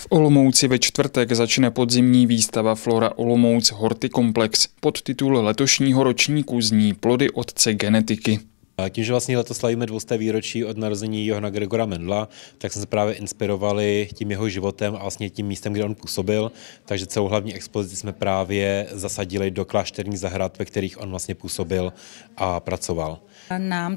V Olomouci ve čtvrtek začne podzimní výstava Flora Olomouc Hortikomplex. Podtitul letošního ročníku zní Plody otce genetiky. Tím, že vlastně letos slavíme dvousté výročí od narození Johana Gregora Mendla, tak jsme se právě inspirovali tím jeho životem a vlastně tím místem, kde on působil. Takže celou hlavní expozici jsme právě zasadili do klášterních zahrad, ve kterých on vlastně působil a pracoval. Nám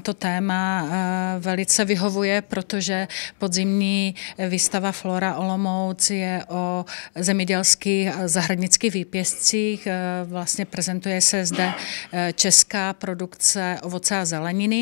to téma eh, velice vyhovuje, protože podzimní výstava Flora Olomouc je o zemědělských a zahradnických výpěstcích. Eh, vlastně prezentuje se zde eh, česká produkce ovoce a zeleniny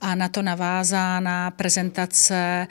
a na to navázána prezentace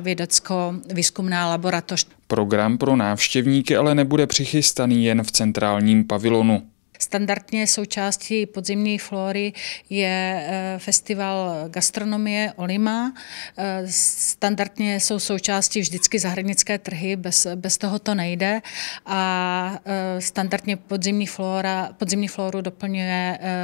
vědecko-výzkumná laboratoř. Program pro návštěvníky ale nebude přichystaný jen v centrálním pavilonu. Standardně součástí podzimní flory je eh, festival gastronomie Olima. Eh, standardně jsou součástí vždycky zahradnické trhy, bez, bez toho to nejde. A eh, standardně podzimní, flora, podzimní floru doplňuje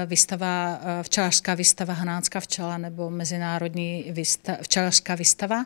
výstava, včelařská výstava Hanácká včela nebo mezinárodní výstava, včelařská výstava.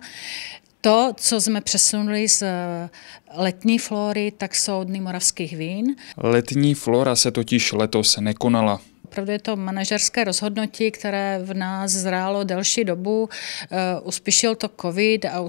To, co jsme přesunuli z eh, letní flory, tak jsou dny moravských vín. Letní flora se totiž letos nekonala. Opravdu je to manažerské rozhodnutí, které v nás zrálo delší dobu. Eh, uspíšil to covid a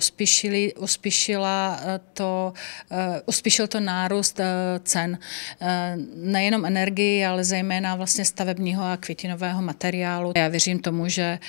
uspíšila eh, to, eh, to nárůst cen nejenom energii, ale zejména vlastně stavebního a květinového materiálu. Já věřím tomu, že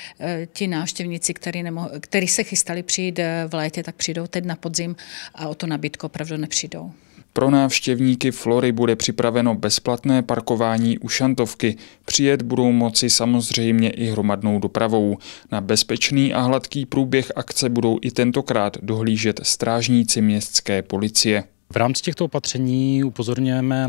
ti návštěvníci, který, nemoh- který se chystali přijít v létě, tak přijdou teď na podzim a o to nabídku opravdu nepřijdou. Pro návštěvníky Flory bude připraveno bezplatné parkování u šantovky. Přijet budou moci samozřejmě i hromadnou dopravou. Na bezpečný a hladký průběh akce budou i tentokrát dohlížet strážníci městské policie. V rámci těchto opatření upozorňujeme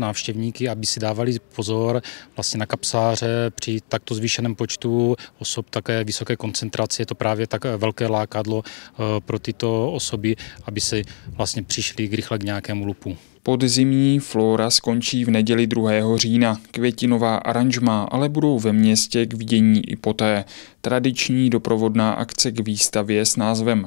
návštěvníky, aby si dávali pozor vlastně na kapsáře při takto zvýšeném počtu osob, také vysoké koncentraci. Je to právě tak velké lákadlo eh, pro tyto osoby, aby si vlastně přišli rychle k nějakému lupu. Podzimní flora skončí v neděli 2. října. Květinová aranžma ale budou ve městě k vidění i poté. Tradiční doprovodná akce k výstavě s názvem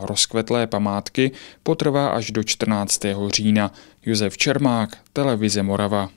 Rozkvetlé památky potrvá až do 14. října. Josef Čermák, Televize Morava.